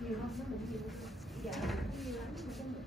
nhiều không nó cũng nhiều dạ nhiều lắm mà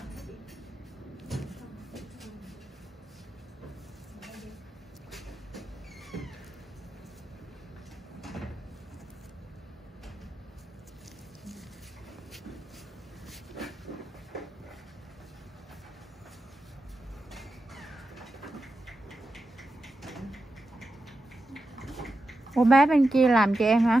Ủa bé bên kia làm cho em hả?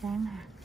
三啊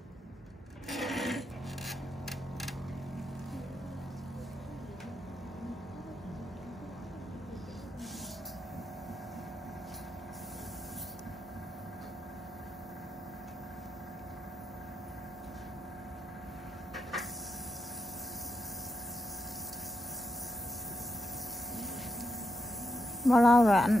bao lâu rồi anh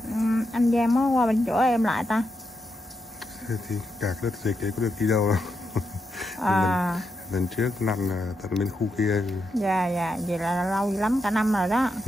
anh Giang mới qua bên chỗ em lại ta? Thì cả cái đợt dịch ấy có được đi đâu đâu. À. lần trước nằm là tận bên khu kia. Dạ dạ vậy là lâu lắm cả năm rồi đó.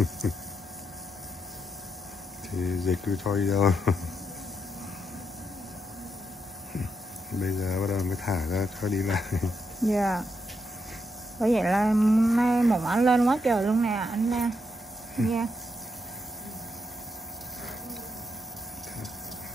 Thì dịch tôi cho đi đâu. Bây giờ bắt đầu mới thả ra cho đi lại. Dạ. Bởi vậy là nay một ảnh lên quá trời luôn nè anh nè nha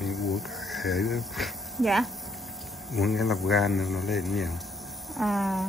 mình uống cả nữa dạ. Uống cái lọc gan nó lên nhiều. À.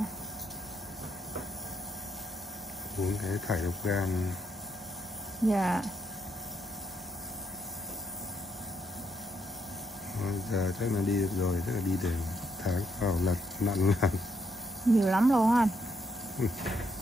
Uống cái thải độc gan. Dạ. Thôi giờ chắc là đi được rồi chắc là đi để tháng vào lật nặn lần nhiều lắm luôn á anh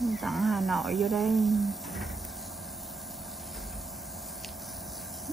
tận Hà Nội vô đây.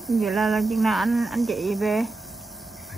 Vậy là, là chừng nào anh anh chị về?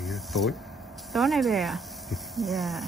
Ra tối. Tối nay về à? Dạ.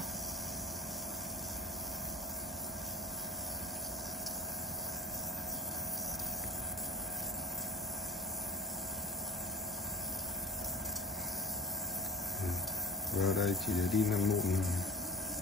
Vào đây chỉ để đi năn mụn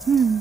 Hmm.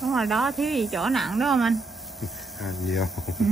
Đúng rồi đó thiếu gì chỗ nặng đúng không anh? à, nhiều Ừ.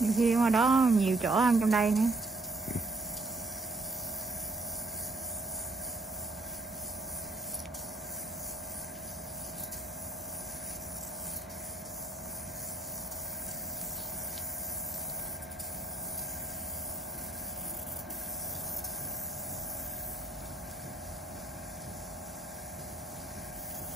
Nhiều khi ngoài đó nhiều chỗ hơn trong đây nữa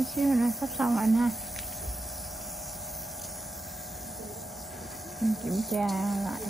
Chịu xíu nữa sắp xong rồi anh ha Em kiểm tra lại.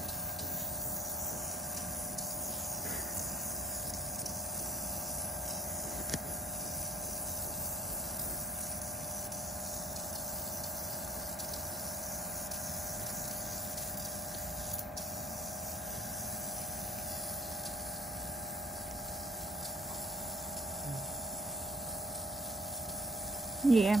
Gì em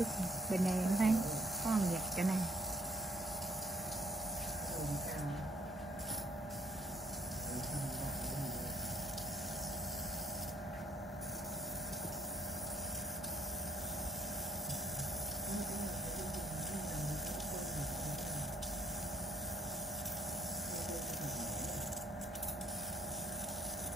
chút bên này em thấy có con giặt cái này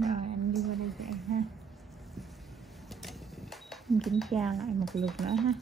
rồi anh đi qua đây cho em ha. Anh kiểm tra lại một lượt nữa ha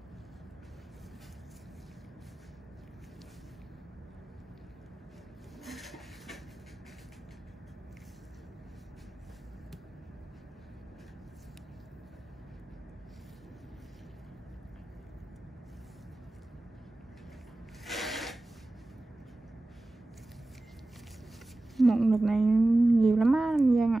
mụn đợt này nhiều lắm á anh Giang ạ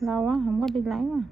lâu quá không có đi lấy mà.